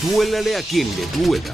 Duélale a quien le duela.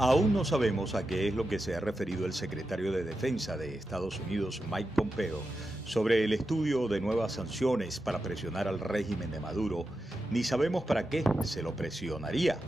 Aún no sabemos a qué es lo que se ha referido el secretario de Defensa de Estados Unidos, Mike Pompeo, sobre el estudio de nuevas sanciones para presionar al régimen de Maduro, ni sabemos para qué se lo presionaría.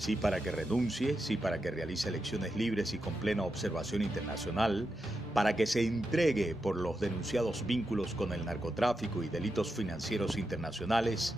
Si para que renuncie, si para que realice elecciones libres y con plena observación internacional, para que se entregue por los denunciados vínculos con el narcotráfico y delitos financieros internacionales,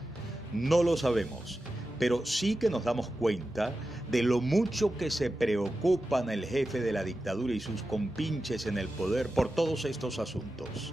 no lo sabemos pero sí que nos damos cuenta de lo mucho que se preocupan el jefe de la dictadura y sus compinches en el poder por todos estos asuntos.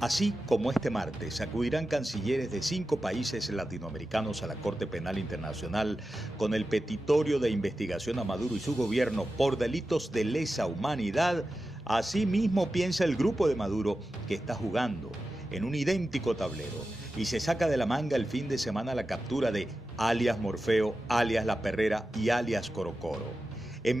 Así como este martes acudirán cancilleres de cinco países latinoamericanos a la Corte Penal Internacional con el petitorio de investigación a Maduro y su gobierno por delitos de lesa humanidad, así mismo piensa el grupo de Maduro que está jugando en un idéntico tablero y se saca de la manga el fin de semana la captura de alias Morfeo, alias La Perrera y alias Corocoro. En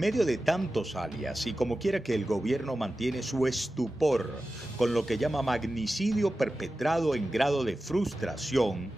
medio de tantos alias y como quiera que el gobierno mantiene su estupor con lo que llama magnicidio perpetrado en grado de frustración,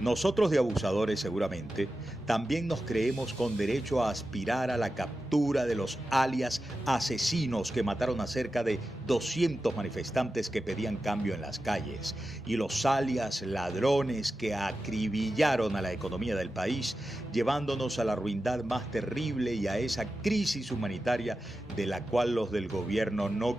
nosotros de abusadores seguramente también nos creemos con derecho a aspirar a la captura de los alias asesinos que mataron a cerca de 200 manifestantes que pedían cambio en las calles y los alias ladrones que acribillaron a la economía del país llevándonos a la ruindad más terrible y a esa crisis humanitaria de la cual los del gobierno no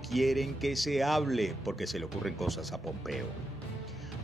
quieren que se hable porque se le ocurren cosas a Pompeo.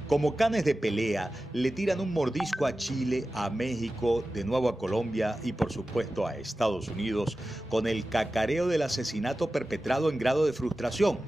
Como canes de pelea, le tiran un mordisco a Chile, a México, de nuevo a Colombia y por supuesto a Estados Unidos con el cacareo del asesinato perpetrado en grado de frustración.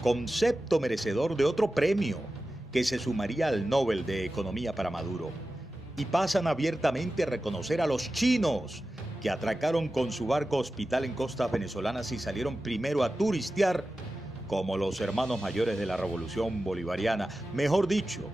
Concepto merecedor de otro premio que se sumaría al Nobel de Economía para Maduro. Y pasan abiertamente a reconocer a los chinos que atracaron con su barco hospital en costas venezolanas y salieron primero a turistear como los hermanos mayores de la revolución bolivariana, mejor dicho,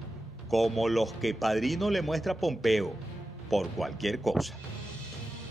como los que Padrino le muestra a Pompeo, por cualquier cosa.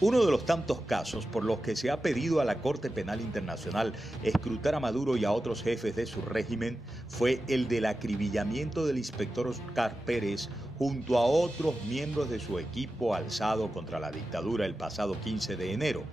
Uno de los tantos casos por los que se ha pedido a la Corte Penal Internacional escrutar a Maduro y a otros jefes de su régimen fue el del acribillamiento del inspector Oscar Pérez junto a otros miembros de su equipo alzado contra la dictadura el pasado 15 de enero.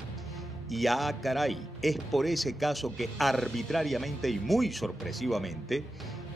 Y ah, caray, es por ese caso que arbitrariamente y muy sorpresivamente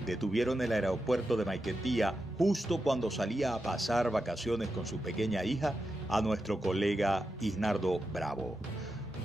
detuvieron el aeropuerto de Maiquetía justo cuando salía a pasar vacaciones con su pequeña hija a nuestro colega Isnardo Bravo.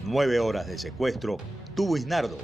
Nueve horas de secuestro tuvo Isnardo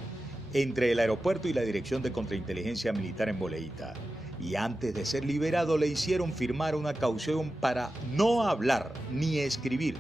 entre el aeropuerto y la Dirección de Contrainteligencia Militar en Boleita. Y antes de ser liberado le hicieron firmar una caución para no hablar ni escribir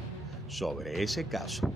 sobre ese caso.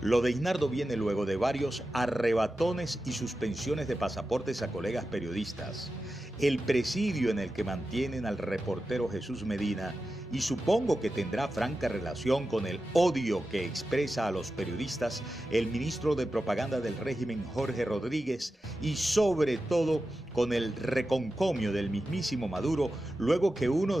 Lo de Isnardo viene luego de varios arrebatones y suspensiones de pasaportes a colegas periodistas, el presidio en el que mantienen al reportero Jesús Medina y supongo que tendrá franca relación con el odio que expresa a los periodistas el ministro de propaganda del régimen Jorge Rodríguez y sobre todo con el reconcomio del mismísimo Maduro luego que uno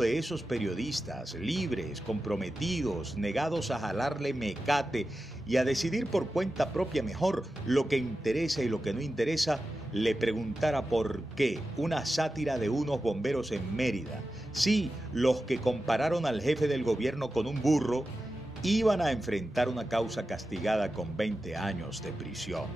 de esos periodistas libres, comprometidos, negados a jalarle mecate y a decidir por cuenta propia mejor lo que interesa y lo que no interesa, le preguntara por qué una sátira de unos bomberos en Mérida, sí, los que compararon al jefe del gobierno con un burro, iban a enfrentar una causa castigada con 20 años de prisión.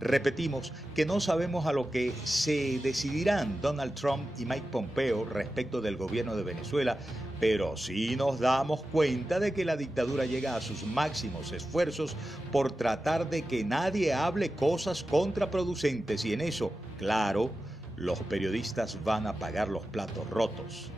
Repetimos que no sabemos a lo que se decidirán Donald Trump y Mike Pompeo respecto del gobierno de Venezuela, pero sí nos damos cuenta de que la dictadura llega a sus máximos esfuerzos por tratar de que nadie hable cosas contraproducentes y en eso, claro, los periodistas van a pagar los platos rotos.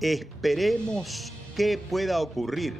Esperemos que pueda ocurrir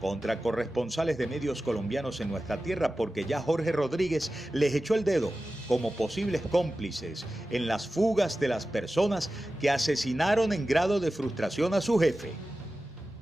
contra corresponsales de medios colombianos en nuestra tierra porque ya Jorge Rodríguez les echó el dedo como posibles cómplices en las fugas de las personas que asesinaron en grado de frustración a su jefe.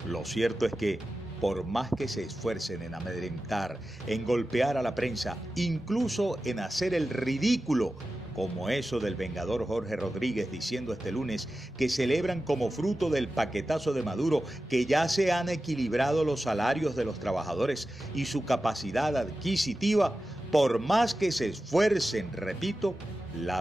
Lo cierto es que por más que se esfuercen en amedrentar, en golpear a la prensa, incluso en hacer el ridículo como eso del vengador Jorge Rodríguez diciendo este lunes que celebran como fruto del paquetazo de Maduro que ya se han equilibrado los salarios de los trabajadores y su capacidad adquisitiva, por más que se esfuercen, repito, La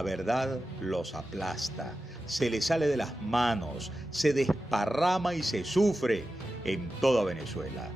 verdad los aplasta, se les sale de las manos, se desparrama y se sufre en toda Venezuela.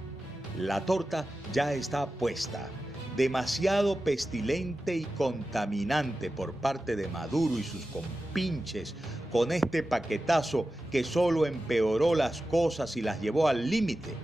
La torta ya está puesta, demasiado pestilente y contaminante por parte de Maduro y sus compinches con este paquetazo que solo empeoró las cosas y las llevó al límite,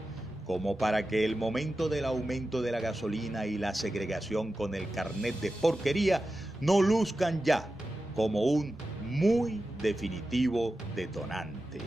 como para que el momento del aumento de la gasolina y la segregación con el carnet de porquería no luzcan ya como un muy definitivo detonante.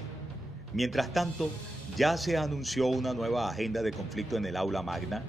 Mientras tanto, ya se anunció una nueva agenda de conflicto en el aula magna,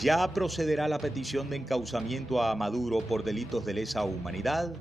ya procederá la petición de encauzamiento a Maduro por delitos de lesa humanidad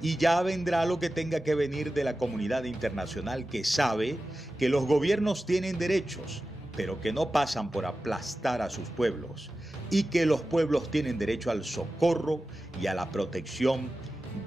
y ya vendrá lo que tenga que venir de la comunidad internacional que sabe que los gobiernos tienen derechos, pero que no pasan por aplastar a sus pueblos y que los pueblos tienen derecho al socorro y a la protección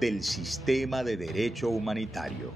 del sistema de derecho humanitario.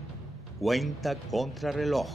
Cuenta contra reloj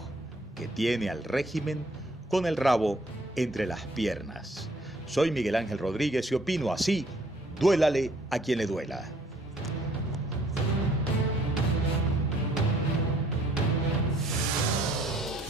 que tiene al régimen con el rabo entre las piernas. Soy Miguel Ángel Rodríguez y opino así, duélale a quien le duela.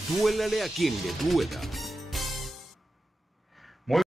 Duélale a quien le duela.